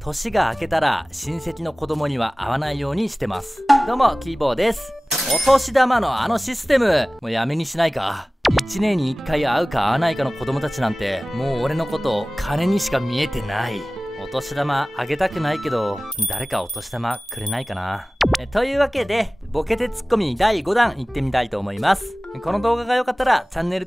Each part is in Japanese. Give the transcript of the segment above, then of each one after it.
年が明けたら親戚の子供には会わないようにしてます。どうもキーボーです。お年玉のあのシステム。もうやめにしないか。1年に1回会うか会わないかの子供たちなんてもう俺のこと金にしか見えてない。お年玉あげたくないけど誰かお年玉くれないかな。えというわけでボケてツッコミ第5弾いってみたいと思います。この動画が良かったらチャンネル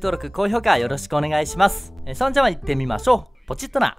登録高評価よろしくお願いします。えそんじゃは行ってみましょう。ポチッとな。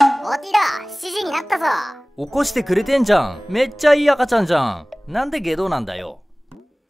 おティラ7時になったぞ。起こしてくれてんじゃん。めっちゃいい赤ちゃんじゃん。なんで下道なんだよ。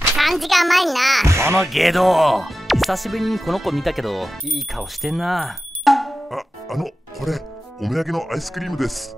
3時間前にな。この下道。久しぶりにこの子見たけどいい顔してんな。あ、あの、これ、お土産のアイスクリームです。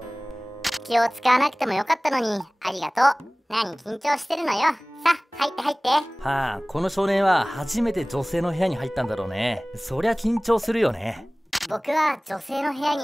気を使わなくてもよかったのにありがとう。何緊張してるのよ。さ入って入って。はあこの少年は初めて女性の部屋に入ったんだろうね。そりゃ緊張するよね。僕は女性の部屋に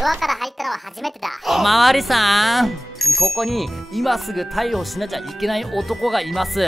ドアから入ったのは初めてだ。おまわりさんここに今すぐ逮捕しなきゃいけない男がいます。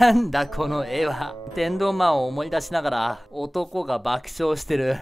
なんだこの絵は。天丼マンを思い出しながら男が爆笑してる。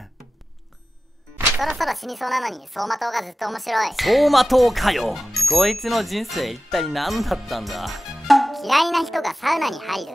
そろそろ死にそうなのに走馬灯がずっと面白い。走馬灯かよ。こいつの人生一体何だったんだ。嫌いな人がサウナに入る。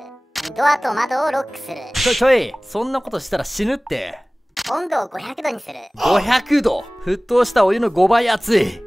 ドアと窓をロックする。ちょいちょい。そんなことしたら死ぬって温度を500度にする。500度沸騰したお湯の5倍熱い。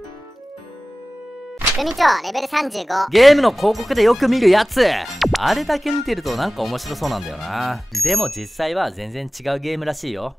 組長レベル35ゲームの広告でよく見るやつ。あれだけ見てるとなんか面白そうなんだよな。でも実際は全然違うゲームらしいよ。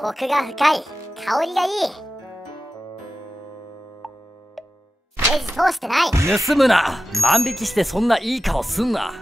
コクが深い。香りがいい。レジ通してない。盗むな。万引きしてそんないい顔すんな。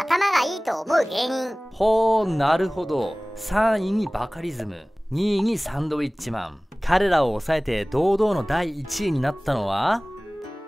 頭がいいと思う芸人。ほうなるほど。3位にバカリズム2位にサンドウィッチマン。彼らを抑えて堂々の第1位になったのは？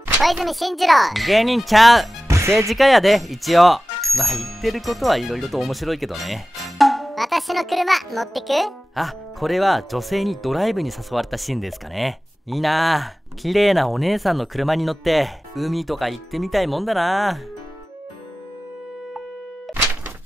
小泉進次郎。芸人ちゃう。政治家やで一応。まあ言ってることはいろいろと面白いけどね。私の車乗ってく？あこれは女性にドライブに誘われたシーンですかね。いいな。あ綺麗なお姉さんの車に乗って海とか行ってみたいもんだな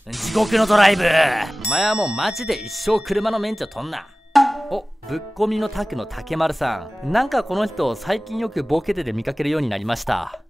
地獄のドライブ。お前はもうマジで一生車の免許取んな。おぶっこみのタクの竹丸さん。なんかこの人最近よくボケてで見かけるようになりました。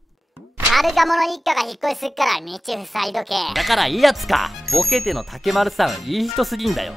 カルガモの一家が引っ越しすっから道塞いどけ。だからいいやつか。ボケての竹丸さんいい人すぎんだよ。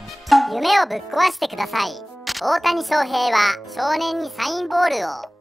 夢をぶっ壊してください。大谷翔平は少年にサインボールを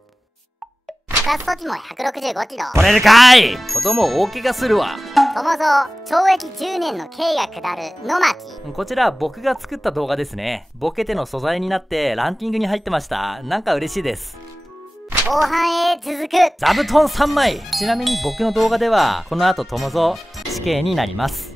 渡す時も165キロ。取れるかい？子供大怪我するわ。友蔵懲役10年の刑が下る野巻こちら僕が作った動画ですね。ボケての素材になってランキングに入ってました。なんか嬉しいです。後半へ続く。座布団3枚。ちなみに僕の動画ではこの後友蔵死刑になります